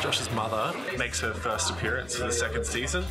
Josh's mother makes her first appearance for the second season.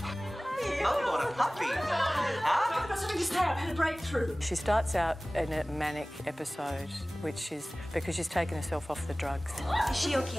Oh, what a puppy. Huh? I've got something to. I've had a breakthrough. She starts out in a manic episode, which is because she's taken herself off the drugs. Is she okay?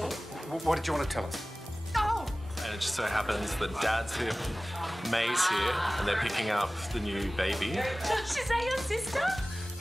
What did you want to tell us? Oh! And it just so happens that Dad's here, Mae's here, and they're picking up the new baby. She's that your sister?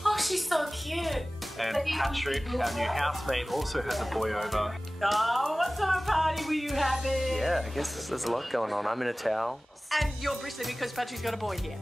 Oh, she's so cute. And Patrick, our new housemate, also has a boy over. Oh, what sort of party were you having? Yeah, I guess there's a lot going on. I'm in a towel. And you're bristling because Patrick's got a boy here.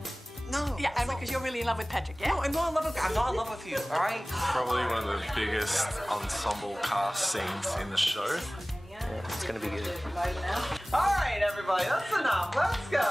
No. Yeah, and because you're really in love with Patrick, yeah? No, I'm not in love with I'm not in love with you, alright? Probably one of the biggest ensemble cast scenes in the show. Yeah, it's gonna be good. Alright, everybody, that's enough. Let's go.